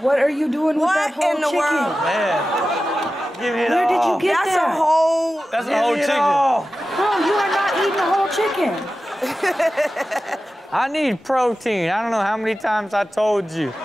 What are you doing with that whole in the chicken? world? Man, give me it Where did you get That's that? a whole. That's a whole me it chicken. all. Bro, you are not eating a whole chicken. I need protein. I don't know how many times I told you.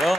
well,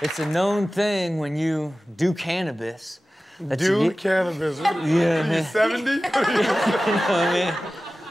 it's a known thing when you do cannabis. That you Do get- cannabis. Yeah, You man. 70? you know what I mean?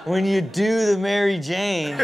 When you do the Mary Jane,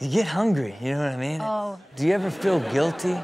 you get hungry. You know what I mean? Oh. Do you ever feel guilty,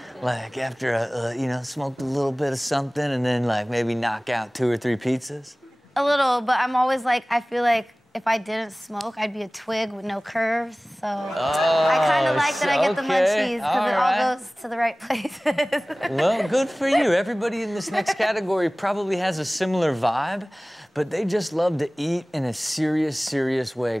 like after a, uh, you know, smoked a little bit of something and then like maybe knock out two or three pizzas? A little, but I'm always like, I feel like if I didn't smoke, I'd be a twig with no curves. So oh, I kind of like that I get the Oh, munchies because it All all right. goes to the right places. Well, good for you. Everybody in this next category probably has a similar vibe, but they just love to eat in a serious, serious way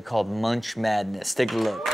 called munch madness. Take a look.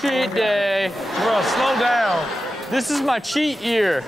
Cheat day. Bro, slow down. This is my cheat year.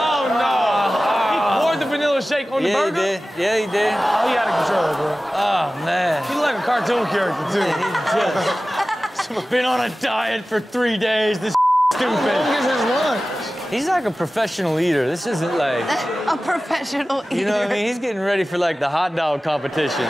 Oh, no. he poured shake on the yeah, he did. Yeah, he did. Oh, he out of control, bro. Oh, man. He's like a cartoon character, too. He just been on a diet for three days. This How long stupid. is his lunch? He's like a professional eater. This isn't like, a professional eater. you know what I mean? He's getting ready for like the hot dog competition.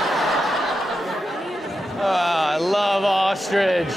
Ah, I love ostrich.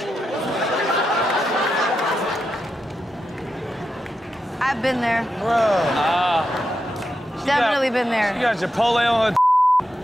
I've been there. Bro. Definitely been You there. got Chipotle on her.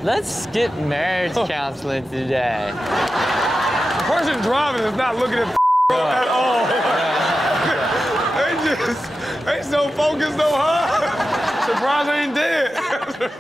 Let's skip marriage oh. counseling today. The person driving is not looking at bro at all. they just, they so focused on her. Surprised they ain't dead.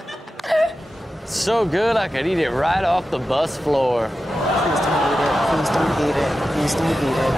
So good, I could eat it right off the bus floor. Please don't eat it. Please don't eat it. Please don't eat it.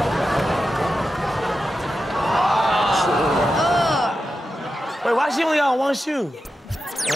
She. Wait, why is she only got one shoe?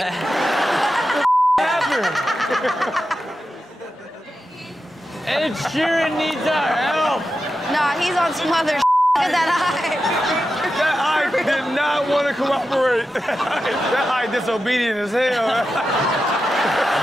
Ed Sheeran needs our help. Nah, he's on some other Look at that eye. That eye did not want to cooperate. that eye disobedient as hell.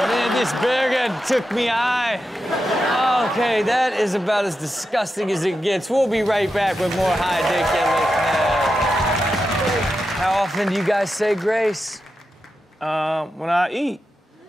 Man, this burger took me eye. Okay, that is about as disgusting as it gets. We'll be right back with more high dick How often do you guys say grace? Um, when I eat,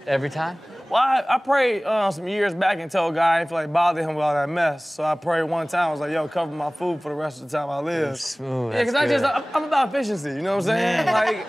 Every time? well, I, I prayed uh, some years back and told God I didn't feel like bothering him with all that mess. So I prayed one time. I was like, yo, cover my food for the rest of the time I live. Smooth. Yeah, because I just, I'm, I'm about efficiency, you know what I'm saying? Man. Like,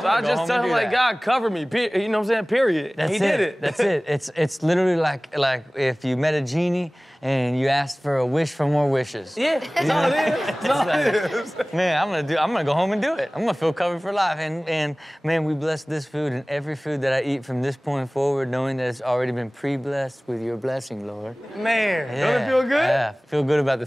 so I just tell him, like, that. God, cover me, you know what I'm saying? Period. That's he it. did it. That's it. It's it's literally like like if you met a genie and you asked for a wish for more wishes. yeah, that's all it is. That's all it is. Man, I'm gonna do. I'm gonna go home and do it. I'm gonna feel covered for life. And and man, we bless this food and every food that I eat from this point forward, knowing that it's already been pre-blessed with your blessing, Lord. Man, Yeah. don't it feel good? Yeah, feel good about the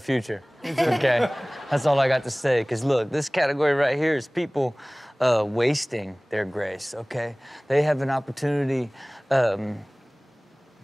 future. okay, that's all I got to say. Cause look, this category right here is people uh, wasting their grace. Okay, they have an opportunity um,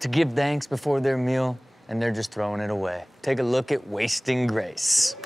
to give thanks before their meal, and they're just throwing it away. Take a look at wasting grace.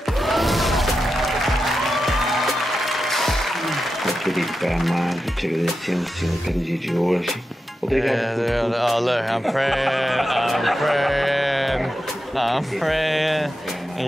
Meu para amado, te agradecemos, Senhor, pelo dia de hoje. Obrigado Yeah, por yeah, tudo. oh, look, I'm praying, I'm praying, I'm praying.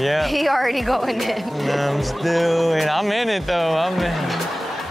Yeah, He already going in. I'm still in. I'm in it though. I'm in.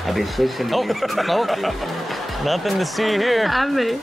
Abençoe esse Nope, alimento. nope. Nothing to see here. Amém.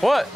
What?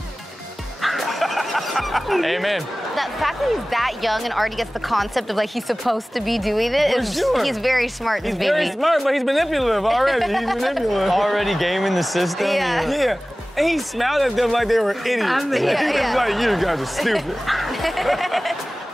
Amen. The fact that he's that young and already gets the concept of like he's supposed to be doing it For is sure. he's very smart. He's this baby. very smart, but he's manipulative already. He's manipulative. Already gaming the system. Yeah. Yeah. And he smiled at them like they were idiots. Amém. he Yeah, was yeah. like, you guys are stupid.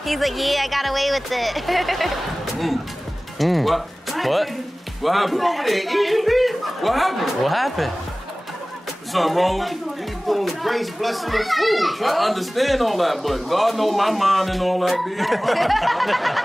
He's like, yeah, I got away with it. Mm. Mm. What? What? What happened? What happened? What happened? Something wrong with you? You doing grace, blessing, and food. I understand all that, but God know my mind and all that.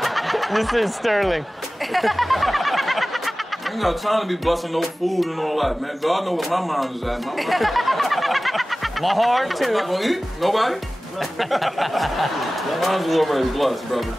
This is Sterling. I ain't got time to be blessing no food and all that, man. God know where my mind is at. My mind My heart not too. gonna eat. Nobody. my mind's already blessed, brother.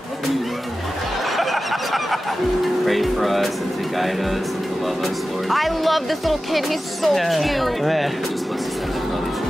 I'm eating, man. pray for us and to guide us and to love us, Lord. I love this little kid. He's so cute. Man. Just bless us that knowledge.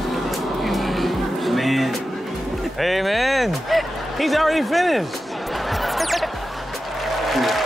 Man. Amen. He's already finished.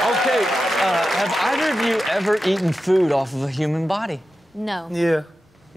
Okay, uh, have either of you ever eaten food off of a human body? No. Yeah.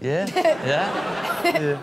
Yeah? Yeah? yeah.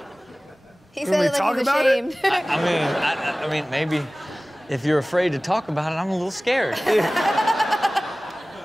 He we said it like talk he's about it? ashamed. I mean, I, I- I mean, maybe if you're afraid to talk about it, I'm a little scared.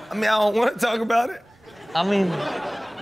I mean, I don't want to talk about it. I mean,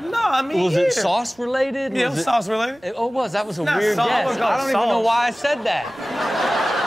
No, I mean, was yeah. it sauce related? Yeah, it was sauce related. It, oh, it was. That was a Not weird sauce, I guess. I don't even know why I said that.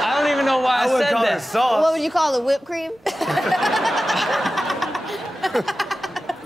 I don't even know why I, I wouldn't said call that. it sauce. what would you call it? Whipped cream?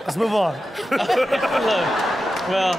Let's move on. Look, well,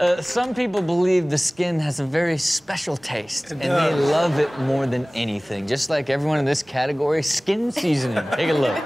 uh, some people believe the skin has a very special taste, and they love it more than anything. Just like everyone in this category, skin seasoning. Take a look.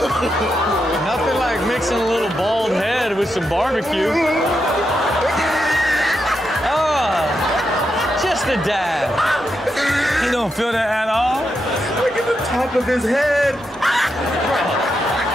Nothing like mixing a little bald head with some barbecue. Oh, just a dab. He don't feel that at all. Look at the top of his head.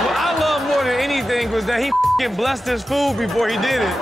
What I love more than anything was that he f***ing blessed his food before he did it.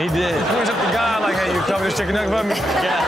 He did. He went up to God like, hey, you cover this chicken nugget for me? Yeah.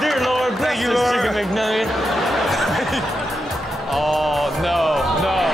Dear Lord, bless Thank you, this Lord. chicken McNugget. oh, no, no.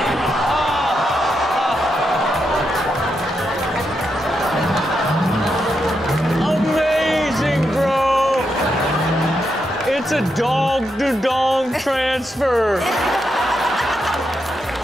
Dog to dog transfer.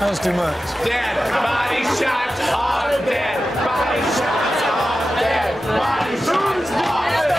That was too much. Dead body shots all dead. Body shots all dead. Body shots all dead.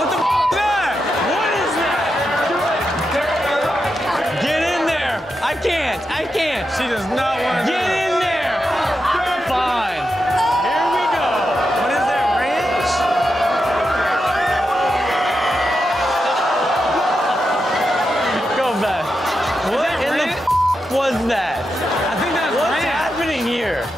What the f is that? What is that? Get in there. I can't. I can't. She does not want to Get in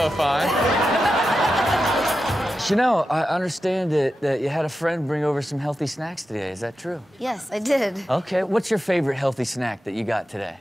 so fun. Chanel, I understand that, that you had a friend bring over some healthy snacks today. Is that true? Yes, I did. Okay. What's your favorite healthy snack that you got today?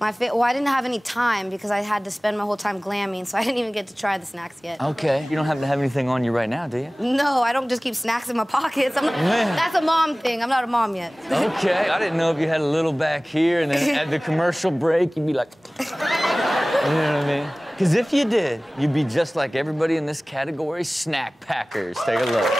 My fa- well, I didn't have any time because I had to spend my whole time glamming, so I didn't even get to try the snacks yet. Okay. You don't happen to have anything on you right now, do you? No, I don't just keep snacks in my pockets. I'm not, Man. that's a mom thing. I'm not a mom yet. Okay. I didn't know if you had a little back here, and then at the commercial break, you'd be like, you know what I mean? Because if you did, you'd be just like everybody in this category, snack packers. Take a look.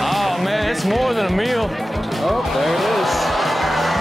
Oh man, it's more than a meal. Oh, there it is.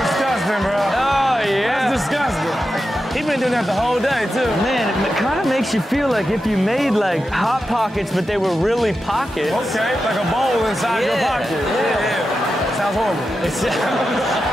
disgusting, bro. Oh yeah. That's disgusting. He's been doing that the whole day, too. Man, it kind of makes you feel like if you made like hot pockets, but they were really pockets. Okay, like a bowl inside your Yeah, pocket. Yeah, yeah. Sounds horrible.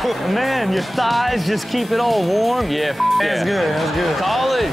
Man, your thighs just keep it all warm. Yeah, f- That's yeah. good, that's good. College.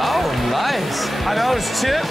Oh, nice. I know it's chip.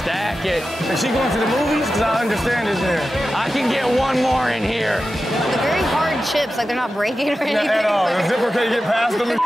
Stack it. Is she going to the movies? Because I understand it's there. I can get one more in here. They're very hard chips, like they're not breaking or anything. Not at all. The zipper can't get past them.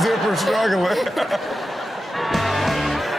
zipper struggling.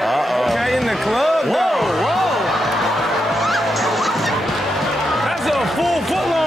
Uh-oh. Okay, in the club? Whoa, though. whoa. That's a full foot long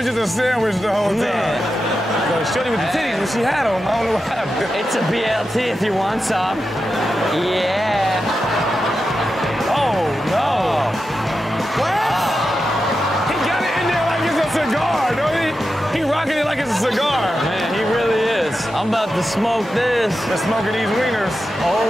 was just a sandwich the whole time. man. So shorty with the titties, when she had them, I don't know what happened. It's a BLT if you want some. Yeah. Oh, no. What? He got it in there like it's a cigar, don't he? He rocking it like it's a cigar. Man, he really is. I'm about to smoke this. They're smoking these wieners. Oh,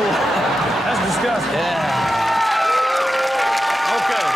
That's disgusting. yeah. Okay.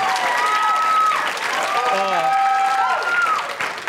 Uh,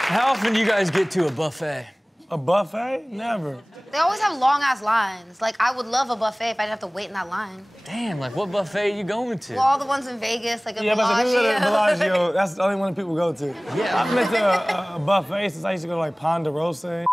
how often do you guys get to a buffet? A buffet? Never. They always have long ass lines. Like I would love a buffet if I didn't have to wait in that line. Damn, like what buffet are you going to? Well, all the ones in Vegas, like a Yeah, but the people at Bellagio. Bellagio, that's the only one people go to. Yeah. I've been to a, a buffet since I used to go to like Ponderosa, and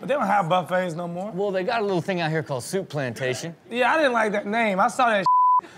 but they don't have buffets no more. Well, they got a little thing out here called Souplantation. Yeah, I didn't like that name. I saw that.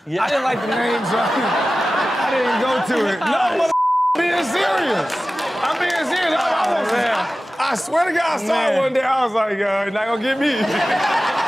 Yeah. I didn't like the name, so I I didn't go to it. No, mother, being serious. I'm being. I, I, swear to God, I saw Man. it one day. I was like, uh, you're not gonna get me.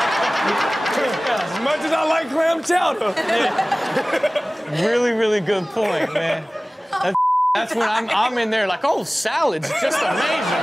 as much as I like clam chowder. Really, really good point, man. That's, that's when I'm, I'm in there like, oh, salad's just amazing.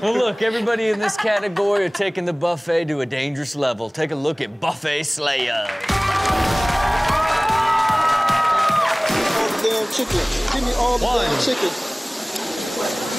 well, look, everybody in this category are taking the buffet to a dangerous level. Take a look at Buffet Slayer. all the damn chicken. Give me all the One. damn chicken.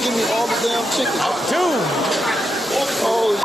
Give me all the damn chicken. Oh, two. Oh,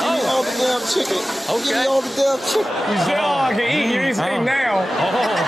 give me all the damn chicken. Oh give me all the damn chicken. You said all I can eat. You ain't mm. saying uh-huh. now. Oh,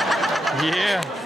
yeah.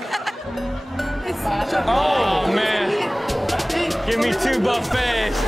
Oh, man. Give me two buffets.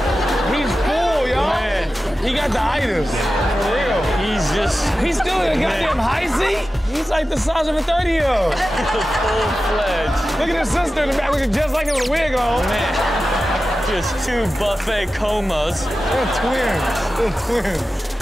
He's full, y'all. Man, He got the items. For real. he's just He's doing a goddamn high seat. He's like the size of a 30 year old. full-fledged. Look at his sister in the back, looking just like him with a wig on. Man, just two buffet comas. They're twins. They're twins.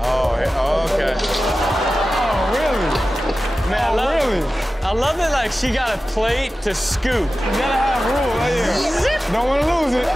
Oh, oh okay. Oh, really? Man, I Oh, love, really? I love it like she got a plate to scoop. You gotta have rules. Oh, yeah. Don't want to lose it.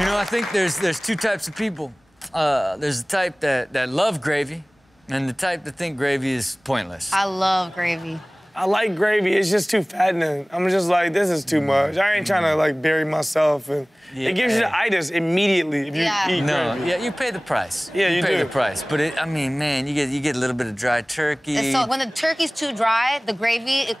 You know, I think there's there's two types of people. Uh, there's the type that, that love gravy, and the type that think gravy is pointless. I love gravy. I like gravy. It's just too fattening. I'm just like, this is too much. I ain't trying to like bury myself, and Yeah. it gives you the itis immediately if you Yeah. eat no, gravy. yeah, you pay the price. Yeah, you pay do. the price. But it, I mean, man, you get you get a little bit of dry turkey. And so when the turkey's too dry, the gravy it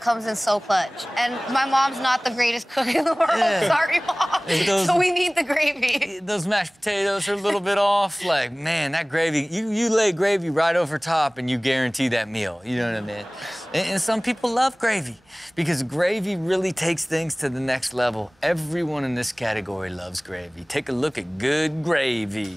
comes in so clutch. And my mom's not the greatest cook in the world. Yeah. Sorry, mom. It does- So we need the gravy. those mashed potatoes are a little bit off. Like, man, that gravy, you, you lay gravy right over top and you guarantee that meal. You know what I mean? And, and some people love gravy because gravy really takes things to the next level. Everyone in this category loves gravy. Take a look at good gravy.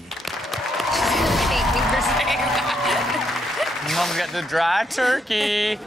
Hate me for saying that. Mama got the dry turkey.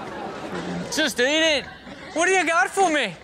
Just eat it. What do you got for me?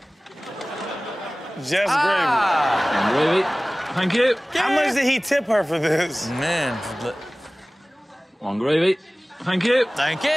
Just Ah, Gravy. Thank you. gravy. How much did he tip her for this? man. look- One gravy. Thank you. Thank you.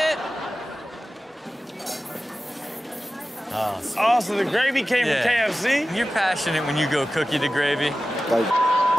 Oh, so the gravy came Yeah. from KFC? You're passionate when you go cookie to gravy. Like,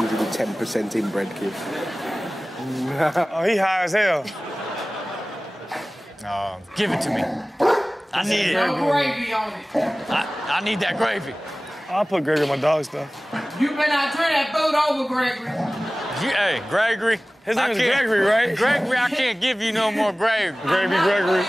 usually 10% inbred kid. Oh, he high as hell. Oh, give it to me. I need it. gravy on it. I, I need that gravy. I'll put gravy on my dog stuff. You better not turn that food over, Gregory. You, hey, Gregory. His I is can't- Gregory, right? Gregory, I can't give you no more gravy. Gravy, Gregory.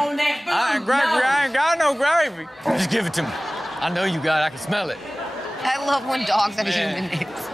Gravy on that food. I, Gregory, no. I ain't got no gravy. Just give it to me. I know you got it. I can smell it. I love when dogs have Man. human names.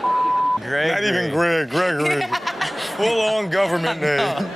Gregory. Not even Greg, Gregory. Full on government name.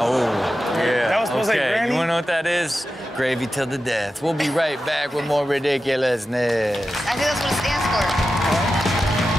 Oh, yeah. That was supposed to say okay. granny? You wanna know what that is? Gravy till the death. We'll be right back with more ridiculousness. I think that's what it stands for.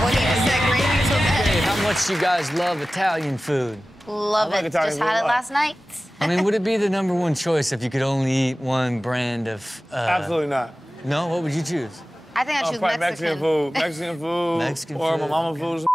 What you said, gravy till Hey, death. how much you guys love Italian food? Love it. Just had it lot. last night. I mean, would it be the number one choice if you could only eat one brand of? Uh, Absolutely not. No. What would you choose? I think I Oh, choose probably Mexican. Mexican food. Mexican food. Mexican or my food. mama food.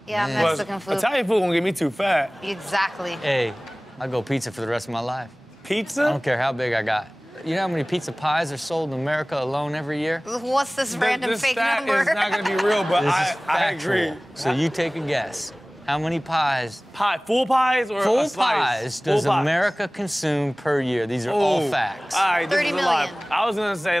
Yeah, Yeah. Mexican food. Italian food won't get me too fat. Exactly. Hey, I go pizza for the rest of my life. Pizza? I don't care how big I got. You know how many pizza pies are sold in America alone every year? What's this Th- random this fake stat number? is not gonna be real, but This I, I factual. agree. So you take a guess. How many pies, Pie, full pies or full a slice? pies, Full does pies. America consume per year? These are all facts. All right, this 30 is a lot. I was gonna say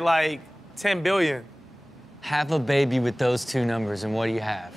like 10 billion. Have a baby with those two numbers, and what do you have?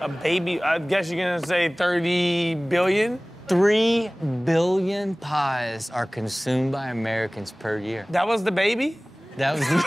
A baby, I guess you're gonna say 30 billion? Three billion pies are consumed by Americans per year. That was the baby? That was the,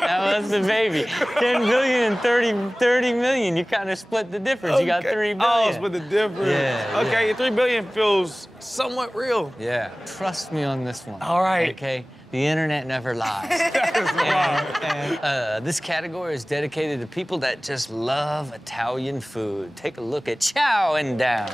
that was the baby. 10 billion and 30, 30 million. You kind of split the difference. You got Okay. three Oh, billion. split the difference. Yeah, Okay, yeah. 3 billion feels somewhat real. Yeah, trust me on this one. All right. Okay, the internet never lies. and and, uh, this category is dedicated to people that just love Italian food. Take a look at Chow and Down.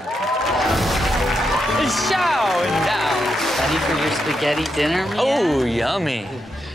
Chow and Down. Ready for your spaghetti dinner, man? Oh, yummy.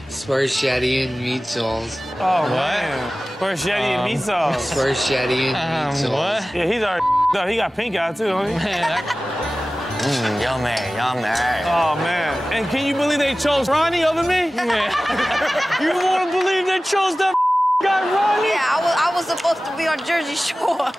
Spaghetti and meat sauce. Oh, man. Bruschetti and meat sauce. Spaghetti and meat Um, sauce. what? Yeah, he's already No, he got pink eye too, don't he? Mm, yummy, yummy. Oh man. And can you believe they chose Ronnie over me? You want to believe they chose that guy, Ronnie? Yeah, I was, I was supposed to be on Jersey Shore.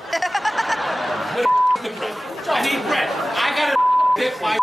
I need bread. I gotta dip my bread.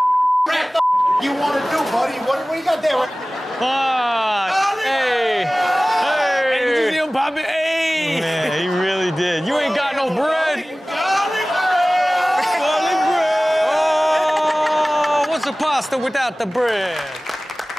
You want to do, buddy? What, what do you got there? Fuck. Hey. Hey, did you see Hey. him popping? Hey! Man, he really did. You ain't got no bread. Garlic bread! Oh, what's a pasta without the bread?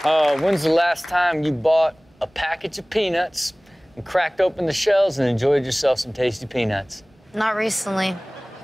Uh, when's the last time you bought a package of peanuts and cracked open the shells and enjoyed yourself some tasty peanuts? Not recently.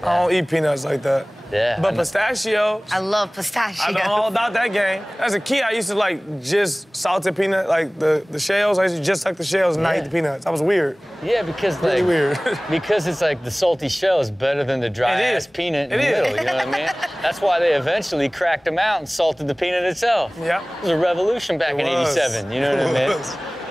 I don't eat peanuts like that. Yeah. But know. pistachio, I love pistachio. I know all about that game. As a kid, I used to like just salted peanut, like the, the shells. I used to just suck the shells and not eat the peanuts. I was weird. Yeah, because Really like, weird. because it's like the salty shell is better than the dry It ass is. peanut in It the is. middle. You know what I mean? That's why they eventually cracked them out and salted the peanut itself. Yeah. It was a revolution back It in was. '87. You know what I mean?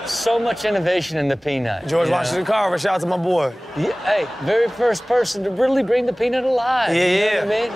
So much innovation in the peanut. George know? Washington Carver, shout out to my boy. Yeah, hey, very first person to really bring the peanut alive. Yeah, you know yeah. what I mean?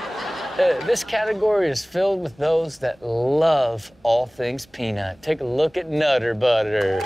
Uh, this category is filled with those that love all things peanut. Take a look at Nutter Butters.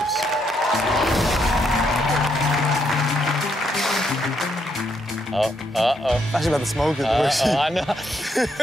Oh, uh-oh. Actually about to smoke it. Uh-oh, I know.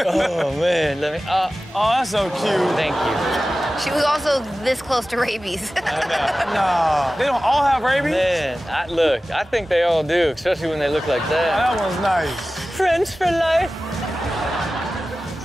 oh, man, let me, uh, Oh, that's so cute. thank you. She was also this close to rabies. Nah, they don't all have rabies. Man, I, look, I think they all do, especially when they look like that. That one's nice. Friends for life.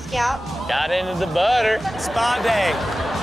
Scout, Got into the butter. Spa day.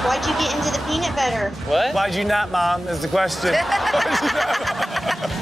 why'd you get into the peanut butter? What? Why'd you not, Mom? Is the question.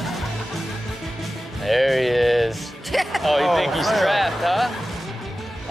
There he is. Oh, you think he's oh, trapped, huh?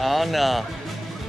Oh no,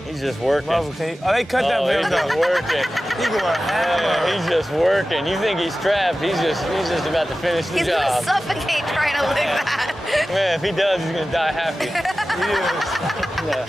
he's just working. Muzzle, can you- Oh, they cut that Oh, video he's just working. He going Yeah, hammer. he's just working. You think he's trapped? He's just he's just about to finish the He's gonna suffocate trying to lick that. Man, if he does, he's gonna die happy. Yeah.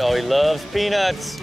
Oh, he loves peanuts.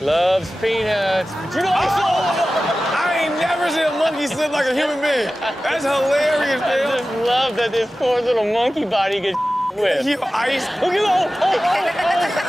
Loves peanuts. But you know he's oh! I ain't never seen a monkey slip like a human being. That's hilarious, I just love that this poor little monkey body gets with. You ice. Look at oh, oh, oh,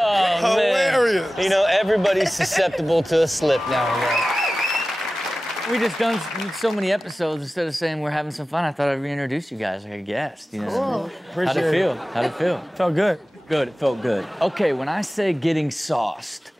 oh. Oh, man. Hilarious. You know, everybody's susceptible to a slip now and then. We just done so many episodes. Instead of saying we're having some fun, I thought I'd reintroduce you guys like a guest. You know, Cool. how'd it Appreciate feel? How'd it feel? Felt good. Good. It felt good. Okay, when I say getting sauced,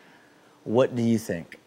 what do you think?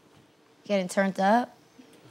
Getting turned up.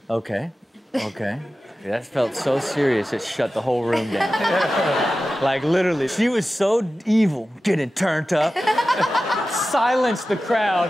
Okay. Okay. That felt so serious, it shut the whole room down. like literally, she was so evil, getting turned up, silenced the crowd,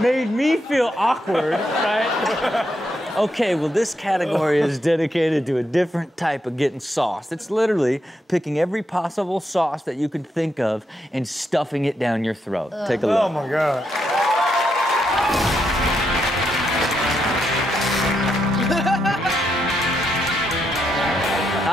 made me feel awkward, right? Okay, well, this category is dedicated to a different type of getting sauced. It's literally picking every possible sauce that you can think of and stuffing it down your throat. Take a oh look. Oh my God.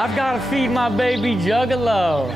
I've got to feed my baby Juggalo.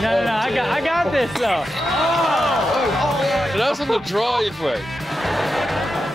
No, no, no, I got, I got this though. That's in the driveway.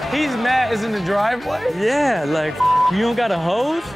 He's mad. Is in the driveway. Yeah, like, you don't got a hose?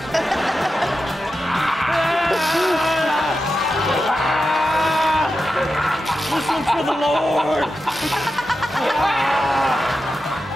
Listen for the Lord.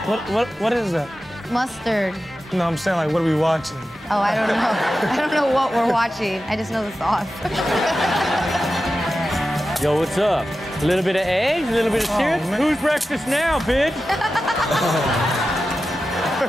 What what what is that? Mustard. No, I'm saying like, what are we watching? Oh, I don't know. I don't know what we're watching. I just know the sauce. Yo, what's up? A little bit of eggs, a little bit of oh, syrup. Who's breakfast now, bitch?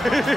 it's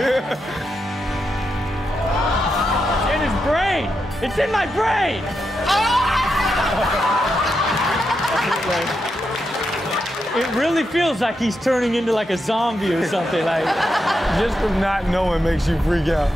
in his brain. It's in my brain. Oh! It really feels like he's turning into like a zombie or something. Like, Just from not knowing makes you freak out.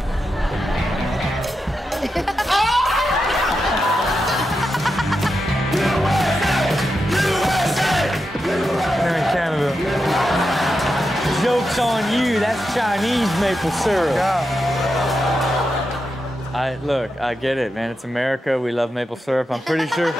They're in Canada. joke's on you. That's Chinese maple syrup. God. I look, I get it, man. It's America. We love maple syrup. I'm pretty sure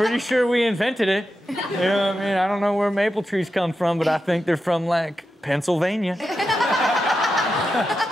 pretty sure we invented it. You know what I mean? I don't know where maple trees come from, but I think they're from like Pennsylvania.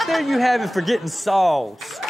there you have it for getting salts. All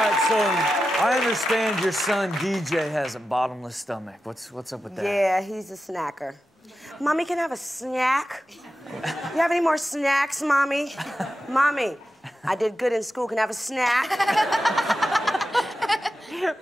right, so I understand your son DJ has a bottomless stomach. What's what's up with that? Yeah, he's a snacker. Mommy, can I have a snack? You have any more snacks, Mommy? Mommy, I did good in school. Can I have a snack?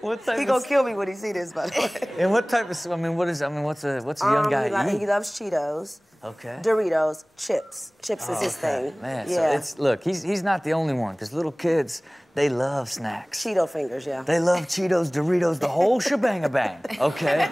What type he gonna kill me when he see this, by the way. And what type of? I mean, what is? I mean, what's a what's a young Um, guy he, like- he loves Cheetos, Okay. Doritos, chips. Chips is Oh, his okay. thing. Man, yeah. so it's look, he's he's not the only one because little kids they love snacks. Cheeto fingers, yeah. They love Cheetos, Doritos, the whole shebang a bang. Okay.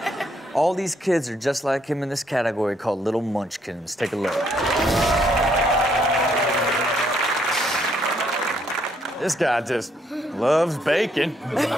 All these kids are just like him in this category called little munchkins. Take a look. This guy just loves bacon. Bacon.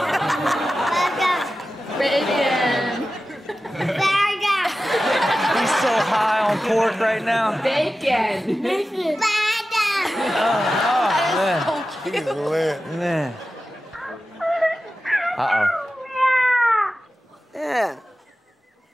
He's so high on pork right now. Bacon. Bacon. Oh, man. He's lit. Man. Uh oh. Yeah.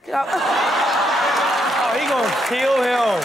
Get out. Oh, he gonna kill him.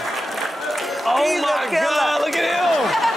Oh He's a my killer. God, look at him.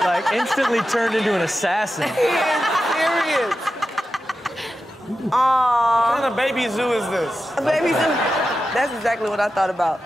Like instantly turned into an assassin. He is serious. What kind of baby zoo is this? A baby, zoo? that's exactly what I thought about.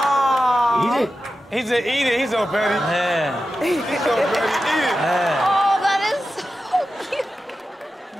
Aww. Eat it. He's a eat it. He's so petty. Yeah. He's so petty. Eat it. Yeah. Oh, that is so cute.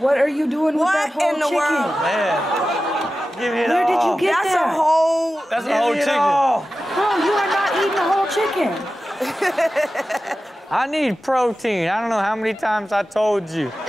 What are you doing with that whole in the chicken? world? Man. Give it Where did you get That's that? a whole. That's a whole chicken. all. No, you are not eating the whole chicken. I need protein. I don't know how many times I told you.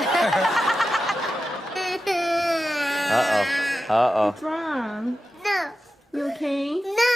Uh oh. Uh oh. What's wrong? No. You okay? No.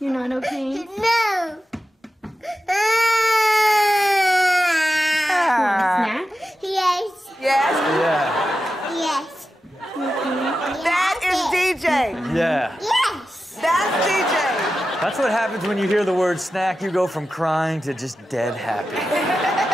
You're not okay? No. Snack? Yes. Yes. Yeah. Yes. That is DJ. Yeah. Yes. That's DJ. That's what happens when you hear the word snack. You go from crying to just dead happy.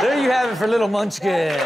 there you have it for little Munchkin.